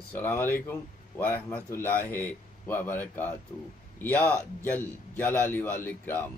আসসালামু আলাইকুম ওয়ারহমতুল্লাহ ওয়াবারাকাতু। ইয়া জল জালালি ওয়াল ইকরাম।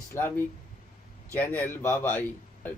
Islamic channel Babai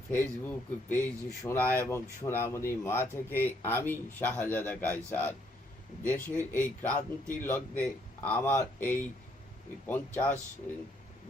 Facebook page সোনা এবং সোনামণি মা থেকে আমি শাহজাদা কায়সার। দেশের এই ক্রান্তি লগ্নে আমার এই পঞ্চাশ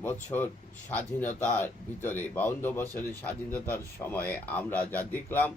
বছর স্বাধীনতার ভিতরে, বাউন্ন বছরের স্বাধীনতার সময়ে আমরা যা দেখলাম,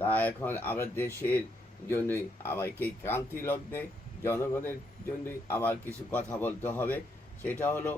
তা এখন আমরা দেশের জন্যই আমাকে এই ক্রান্তি লগ্নে জনগণের জন্যই আমার কিছু কথা বলতে হবে। সেটা হলো,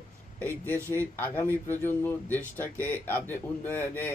এই দেশের আগামী প্রজন্ম দেশটাকে আপনি উন্নয়নে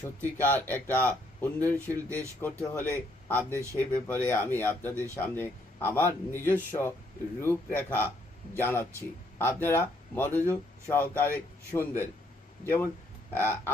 সত্যিকার একটা উন্নয়নশীল দেশ করতে হলে আপনি সেই ব্যাপারে আমি আপনাদের সামনে আমার নিজস্ব রূপরেখা জানাচ্ছি। আপনারা মনোযোগ সহকারে শুনবেন। যেমন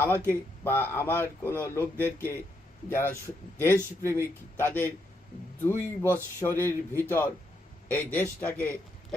আমাকে বা আমার কোনো লোকদেরকে যারা দেশপ্রেমিক, তাদের দুই বৎসরের ভিতর এই দেশটাকে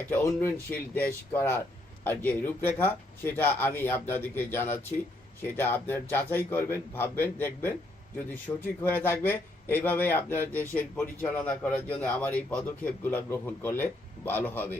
একটা উন্নয়নশীল দেশ করার আর যে রূপরেখা, সেটা আমি আপনাদেরকে জানাচ্ছি। সেটা আপনার যাচাই করবেন, ভাববেন, দেখবেন। যদি সঠিক হয়ে থাকবে, এইভাবে আপনারা দেশের পরিচালনা করার জন্য আমার এই পদক্ষেপগুলো গ্রহণ করলে ভালো হবে।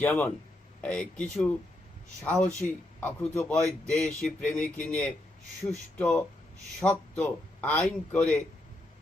যেমন কিছু সাহসী অকুতভয় দেশি প্রেমিক নিয়ে সুষ্ঠু, শক্ত আইন করে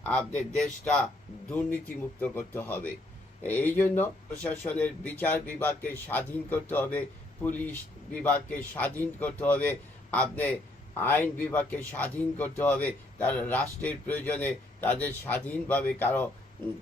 আপনার দেশটা দুর্নীতিমুক্ত করতে হবে। এই জন্য প্রশাসনের বিচার বিভাগকে স্বাধীন করতে হবে, পুলিশ বিভাগকে স্বাধীন করতে হবে, আপনি আইন বিভাগকে স্বাধীন করতে হবে, তারা রাষ্ট্রের প্রয়োজনে তাদের স্বাধীনভাবে কারও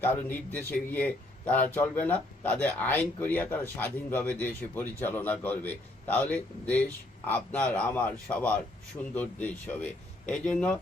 কারও নির্দেশে গিয়ে তারা চলবে না, তাদের আইন করিয়া তারা স্বাধীনভাবে দেশে পরিচালনা করবে। তাহলে দেশ আপনার, আমার, সবার সুন্দর দেশ হবে। এই জন্য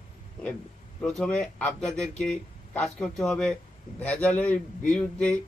প্রথমে আপনাদেরকে কাজ করতে হবে, ভেজালের বিরুদ্ধে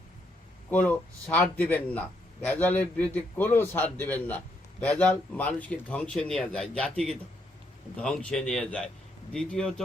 কোনো ছাড় দেবেন না। ভেজালের বিরুদ্ধে কোনো ছাড় দেবেন না। ভেজাল মানুষকে ধ্বংসে নিয়ে যায়, জাতিকে ধ্ব- ধ্বংসে নিয়ে যায়। দ্বিতীয়ত,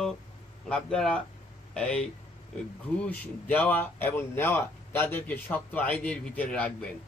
আপনারা এই ঘুষ দেওয়া এবং নেওয়া তাদেরকে শক্ত আইনের ভিতরে রাখবেন।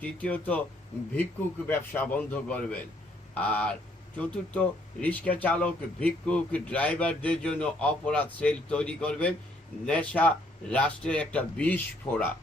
তৃতীয়ত, ভিক্ষুক ব্যবসা বন্ধ করবেন। আর চতুর্থ রিক্সা চালক, ভিক্ষুক, ড্রাইভারদের জন্য অপরাধ সেল তৈরি করবেন নেশা রাষ্ট্রের একটা বিষ ফোড়া।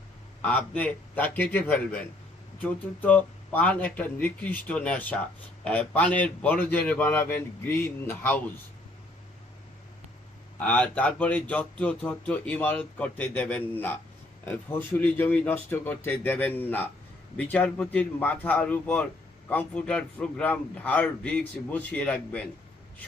আপনি তা কেটে ফেলবেন। চতুর্থ, পান একটা নিকৃষ্ট নেশা। পানের বড়দের বানাবেন গ্রিন হাউস। আর তারপরে যত্র তত্র ইমারত করতে দেবেন না। ফসলি জমি নষ্ট করতে দেবেন না। বিচারপতির মাথার উপর কম্পিউটার প্রোগ্রাম ধার ডিস্ক বসিয়ে রাখবেন।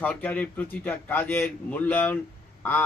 সরকারের প্রতিটা কাজের মূল্যায়ন,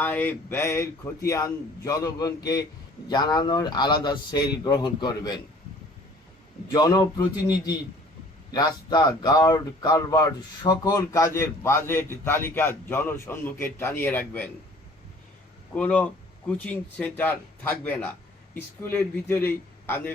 আয়, ব্যয়ের খতিয়ান জনগণকে জানানোর আলাদা সেল গ্রহণ করবেন। জনপ্রতিনিধি, রাস্তা, গার্ড, কারবার, সকল কাজের বাজেট তালিকা জনসম্মুখে টানিয়ে রাখবেন। কোনো কোচিং সেন্টার থাকবে না। স্কুলের ভিতরেই আপনি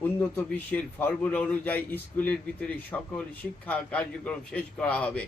উন্নত বিশ্বের ফর্মুলা অনুযায়ী স্কুলের ভিতরে সকল শিক্ষা কার্যক্রম শেষ করা হবে।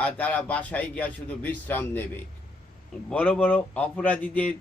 আর তারা বাসায় গিয়া শুধু বিশ্রাম নেবে। বড় বড় অপরাধীদের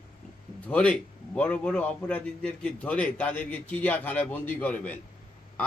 ধরে, বড় বড় অপরাধীদেরকে ধরে তাদেরকে চিড়িয়াখানায় বন্দি করবেন।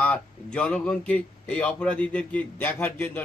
আর জনগণকে এই অপরাধীদেরকে দেখার জন্য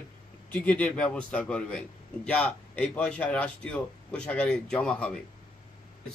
টিকিটের ব্যবস্থা করবেন, যা এই পয়সা রাষ্ট্রীয় কোষাগারে জমা হবে।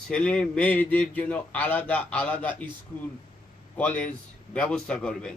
ছেলে মেয়েদের জন্য আলাদা আলাদা স্কুল কলেজ ব্যবস্থা করবেন।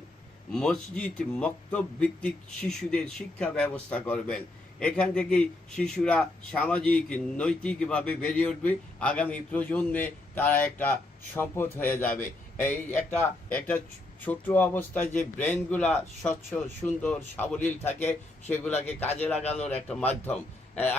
মসজিদ, মক্তব ভিত্তিক শিশুদের শিক্ষা ব্যবস্থা করবেন। এখান থেকেই শিশুরা সামাজিক, নৈতিকভাবে বেরিয়ে উঠবে। আগামী প্রজন্মে তারা একটা সম্পদ হয়ে যাবে। এই একটা একটা ছোট্ট অবস্থায় যে ব্রেনগুলা স্বচ্ছ, সুন্দর, সাবলীল থাকে, সেগুলাকে কাজে লাগানোর একটা মাধ্যম।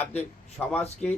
আপনি সমাজকে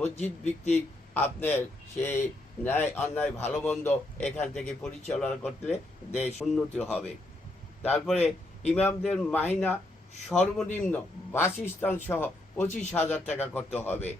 মসজিদ ভিত্তিক আপনার সেই ন্যায় অন্যায় ভালো মন্দ এখান থেকে পরিচালনা করলে দেশ উন্নতি হবে। তারপরে ইমামদের মাহিনা সর্বনিম্ন বাসস্থান সহ পঁচিশ হাজার টাকা করতে হবে।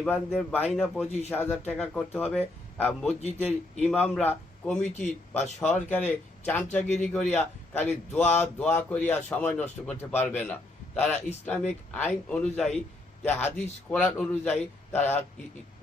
ইমামদের মাহিনা পঁচিশ হাজার টাকা করতে হবে আর মসজিদের ইমামরা কমিটি বা সরকারে চামচাগিরি করিয়া খালি দোয়া দোয়া করিয়া সময় নষ্ট করতে পারবে না। তারা ইসলামিক আইন অনুযায়ী, যে হাদিস কোরআন অনুযায়ী তারা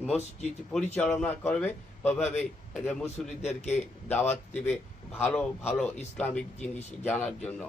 মসজিদ পরিচালনা করবে। ওইভাবে যে মুসলিমদেরকে দাওয়াত দেবে ভালো ভালো ইসলামিক জিনিস জানার জন্য।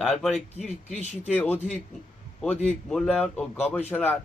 তারপরে কৃষিতে অধিক অধিক মূল্যায়ন ও গবেষণার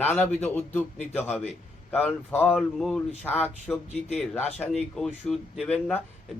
নানাবিধ উদ্যোগ নিতে হবে। কারণ ফল, মূল, শাক, সবজিতে রাসায়নিক ওষুধ দেবেন না,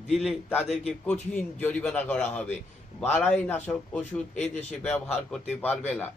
দিলে তাদেরকে কঠিন জরিমানা করা হবে। বালাই নাশক ওষুধ দেশে ব্যবহার করতে পারবে না।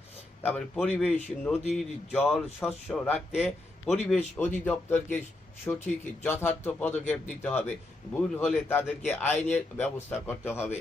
তারপরে পরিবেশ, নদীর জল শস্য রাখতে পরিবেশ অধিদপ্তরকে সঠিক যথার্থ পদক্ষেপ দিতে হবে। ভুল হলে তাদেরকে আইনের ব্যবস্থা করতে হবে।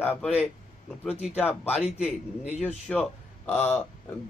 তারপরে প্রতিটা বাড়িতে নিজস্ব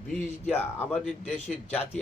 বীজ দেওয়া আমাদের দেশের জাতি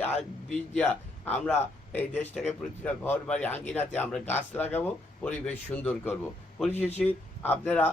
বীজ দেওয়া আমরা এই দেশটাকে প্রতিটা ঘর বাড়ি আঙ্গিনাতে আমরা গাছ লাগাবো, পরিবেশ সুন্দর করব। পরিশেষে আপনারা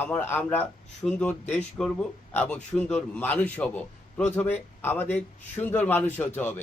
আমার, আমরা সুন্দর দেশ করব এবং সুন্দর মানুষ হব। প্রথমে আমাদের সুন্দর মানুষ হতে হবে।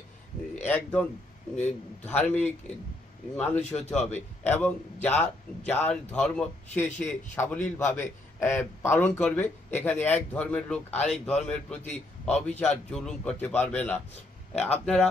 একদম ধার্মিক মানুষ হতে হবে এবং যার যার ধর্ম সে সে সাবলীলভাবে পালন করবে। এখানে এক ধর্মের লোক আরেক ধর্মের প্রতি অবিচার জুলুম করতে পারবে না। আপনারা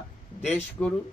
দেশ করুন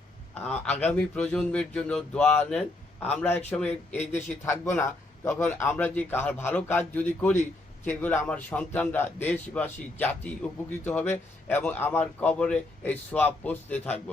আগামী প্রজন্মের জন্য দোয়া নেন। আমরা একসময় এই দেশে থাকব না, তখন আমরা যে ভালো কাজ যদি করি সেগুলো আমার সন্তানরা দেশবাসী, জাতি উপকৃত হবে এবং আমার কবরে এই সোয়াব পৌঁছতে থাকব।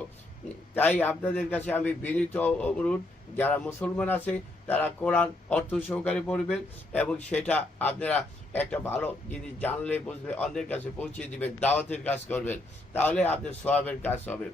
তাই আপনাদের কাছে আমি বিনীত অনুরোধ, যারা মুসলমান আছে, তারা কোরআন অর্থ সহকারে পড়বেন এবং সেটা আপনারা একটা ভালো জিনিস জানলে বুঝলে অন্যের কাছে পৌঁছে দিবেন, দাওয়াতের কাজ করবেন, তাহলে আপনার সোয়াবের কাজ হবে।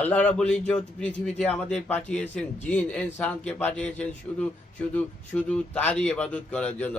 আল্লাহ রাবুল ইজ্জত পৃথিবীতে আমাদের পাঠিয়েছেন, জিন, ইনসানকে পাঠিয়েছেন শুধু শুধু শুধু তারই এবাদত করার জন্য।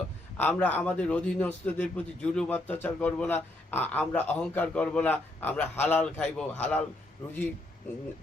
আমরা আমাদের অধীনস্থদের প্রতি জুলুম, অত্যাচার করব না আমরা অহংকার করব না, আমরা হালাল খাইব, হালাল রুজি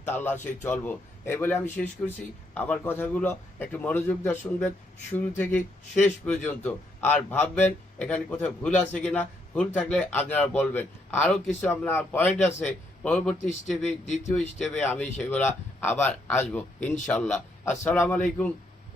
তাল্লাশে চলবো। এই বলে আমি শেষ করছি। আমার কথাগুলো একটু মনোযোগ দিয়ে শুনবেন। শুরু থেকে শেষ পর্যন্ত। আর ভাববেন, এখানে কোথাও ভুল আছে কিনা? ভুল থাকলে আপনারা বলবেন। আরও কিছু আপনার পয়েন্ট আছে। পরবর্তী স্টেপে দ্বিতীয় স্টেপে আমি সেগুলা আবার আসব ইনশাল্লাহ আসসালামু আলাইকুম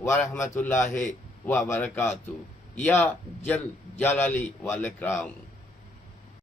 ওয়া রাহমাতুল্লাহি ওয়া বারাকাতু ইয়া জল জালালি ওয়াল ইকরাম